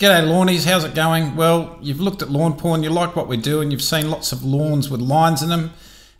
G'day lawnies, how's it going? Well, you've looked at lawn porn, you like what we do, and you've seen lots of lawns with lines in them,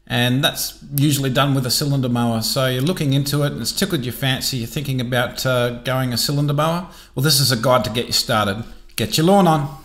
and that's usually done with a cylinder mower. So you're looking into it and it's tickled your fancy, you're thinking about uh, going a cylinder mower. Well, this is a guide to get you started. Get your lawn on.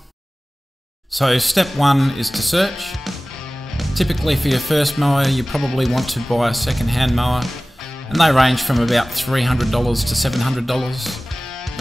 So step one is to search. Typically for your first mower, you probably want to buy a second-hand mower, and they range from about $300 to $700.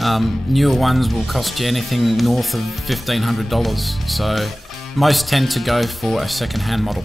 Um, newer ones will cost you anything north of $1,500, so most tend to go for a second-hand model.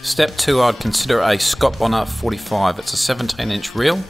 Step 2 I'd consider a Scott Bonnar 45. It's a 17 inch reel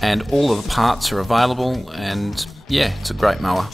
and all of the parts are available and yeah, it's a great mower.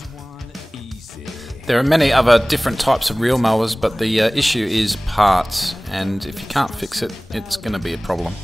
There are many other different types of reel mowers but the uh, issue is parts and if you can't fix it, it's going to be a problem.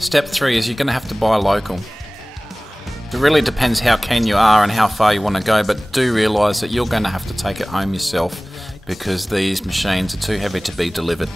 Step 3 is you're going to have to buy local. It really depends how keen you are and how far you want to go, but do realise that you're going to have to take it home yourself because these machines are too heavy to be delivered.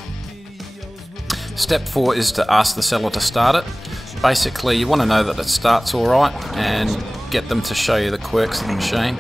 Step 4 is to ask the seller to start it. Basically, you want to know that it starts alright and get them to show you the quirks of the machine,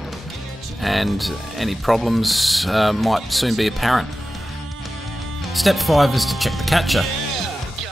and any problems uh, might soon be apparent. Step 5 is to check the catcher.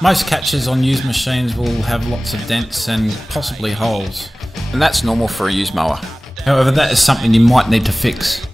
Most catchers on used machines will have lots of dents and possibly holes and that's normal for a used mower. However, that is something you might need to fix.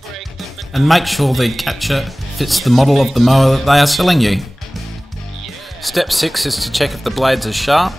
And make sure the catcher fits the model of the mower that they are selling you. Step 6 is to check if the blades are sharp.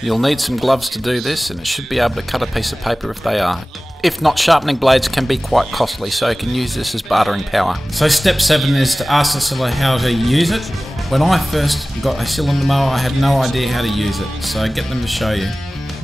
You'll need some gloves to do this and it should be able to cut a piece of paper if they are. If not, sharpening blades can be quite costly, so you can use this as bartering power. So step 7 is to ask the seller how to use it. When I first got a cylinder mower, I had no idea how to use it, so get them to show you.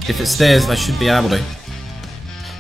If it's theirs, they should be able to.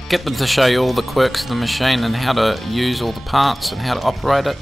Get them to show you all the quirks of the machine and how to use all the parts and how to operate it.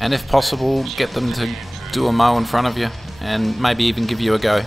And if possible, get them to do a mow in front of you and maybe even give you a go.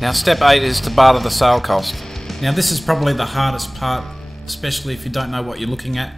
Now step 8 is to barter the sale cost. Now this is probably the hardest part, especially if you don't know what you're looking at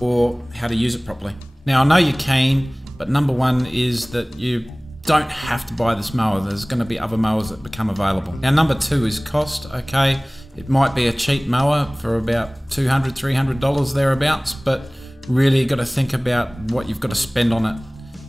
or how to use it properly. Now I know you're keen, but number one is that you don't have to buy this mower. There's going to be other mowers that become available. Now, number two is cost. Okay, it might be a cheap mower for about $200, $300 thereabouts, but really got to think about what you've got to spend on it.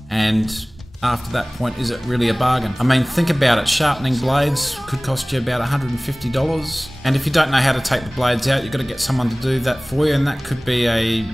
And after that point, is it really a bargain? I mean, think about it. Sharpening blades could cost you about $150. And if you don't know how to take the blades out, you've got to get someone to do that for you, and that could be a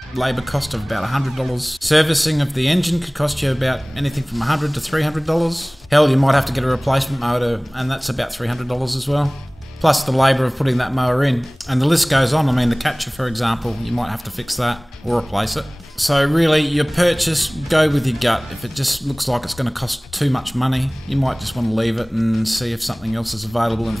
labour cost of about $100. Servicing of the engine could cost you about anything from 100 to $300. Hell, you might have to get a replacement motor, and that's about $300 as well. Plus the labour of putting that mower in. And the list goes on. I mean, the catcher, for example, you might have to fix that or replace it. So really, your purchase, go with your gut. If it just looks like it's going to cost too much money, you might just want to leave it and see if something else is available in the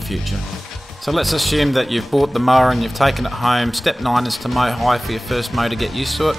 future. So let's assume that you've bought the mower and you've taken it home. Step 9 is to mow high for your first mow to get used to it.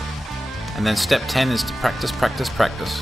And then step 10 is to practice, practice, practice.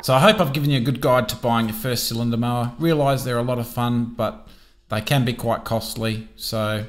So I hope I've given you a good guide to buying your first cylinder mower. Realise they're a lot of fun, but they can be quite costly. So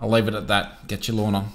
I'll leave it at that. Get your lawn on.